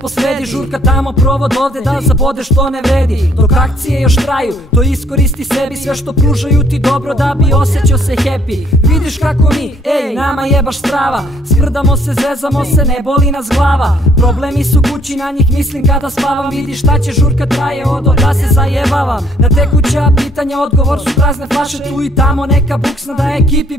posredi Žurka tamo, provod ovde, da zabodeš što ne vredi. Dok akcije još traju, to iskoristi sebi Sve što pružaju ti dobro da bi osjećao se happy. Vidiš kako mi, ej, nama je baš strava. Sprdamo se, zezamo se, ne boli nas glava. Problemi su kući, na njih mislim kada spavam. Vidiš šta će žurka traje, odo da se zajebavam. Na tekuća pitanja odgovor su prazne flaše. Tu i tamo neka buksna da ekipi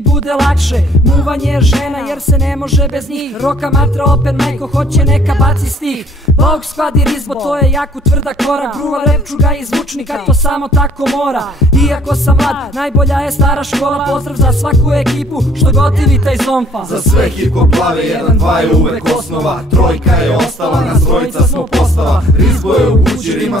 bude lakše. Muvanje je žena jer se ne može bez njih. Roka matra open majko hoće neka baci stih Bog skladi rizbo to je jako tvrda kora Gruva repčuga i zvučnika to samo tako mora. Iako sam mlad najbolja je stara škola. Pozdrav za svaku ekipu što gotivi taj zomfa Za sve hip hop glave, jedan, dva je uvek osnova. Trojka je ostala, nas trojica smo postava. Rizbo je u kući, rima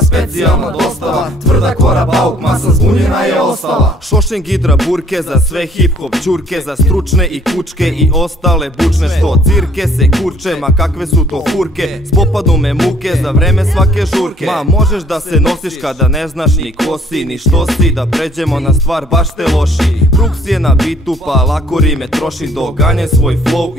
specijalna dostava Tvrda kora, bauk, masa zbunjena je ostala. Šošen gidra burke za sve hip hop čurke Za stručne i kučke i ostale bučne. Što cirke se kurče, ma kakve su to furke Spopadu me muke za vreme svake žurke. Ma možeš da se nosiš kada ne znaš ni ko si Ni što si, da pređemo na stvar baš te loši. Kruks je na bitu pa lako rime trošim Doganjem svoj flow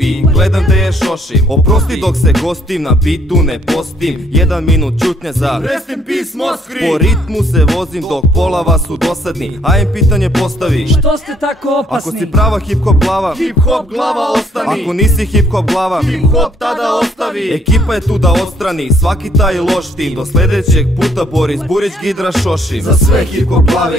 i gledam da je šošim. Oprosti dok se gostim na bitu ne postim. Jedan minut čutnje za Rest in peace Moskri Po ritmu se vozim dok pola vas su dosadni. A im pitanje postavi. Što ste tako Ako opasni? si prava hip hop glava Hip hop glava ostani. Ako nisi hip hop glava Hip hop tada ostavi. Ekipa je tu da odstrani. Svaki taj loš tim. Do sljedećeg puta Boris Burić Gidra Šošim Za sve hip hop glave,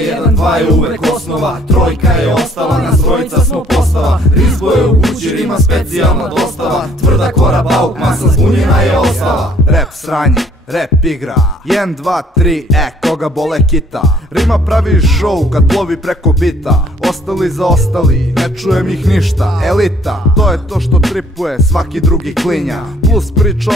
jedan, dva je uvek osnova. Trojka je ostala, nas trojica smo postava. Rizbo je u kući, rima specijalna dostava. Tvrda kora, bauk, masa zbunjena je ostala Rap sranje, rap igra. 1, 2, 3, e, koga bole kita. Rima pravi show kad plovi preko bita. Ostali za ostali, ne čujem ih ništa. Elita, to je to što tripuje svaki drugi klinja. Plus priča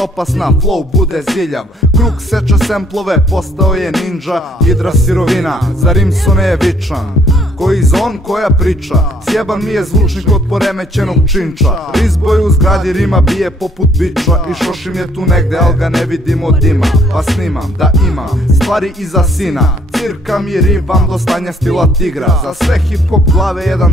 opasna, flow bude ziljav. Kruk seče semplove, postao je ninja. Hidra sirovina, za Rimsone je vičan. Koji zon, koja priča. Sjeban mi je zvučnik od poremećenog činča. Rizboj u zgradi Rima bije poput biča I šošim je tu negde, al ga ne vidimo dima Pa snimam da imam stvari iza sina. Cirkam i rivam do stanja stila tigra. Za sve hip hop glave, jedan,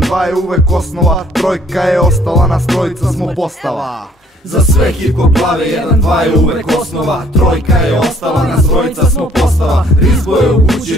dva je uvek osnova. Trojka je ostala, nas trojica smo postava. Za sve hip hop glave, jedan, dva je uvek osnova. Trojka je ostala, nas trojica smo postava. Rizbo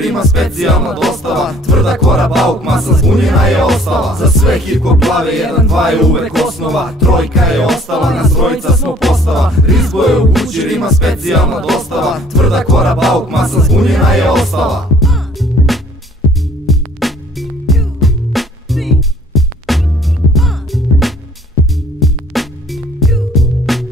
rima specijalna dostava. Tvrda kora, bauk, masa zbunjena je ostala. Za sve hip hop glave, jedan, dva je uvek osnova. Trojka je ostala, nas trojica smo postava. Rizbo je u kući, rima specijalna dostava. Tvrda kora, bauk, masa zbunjena je ostala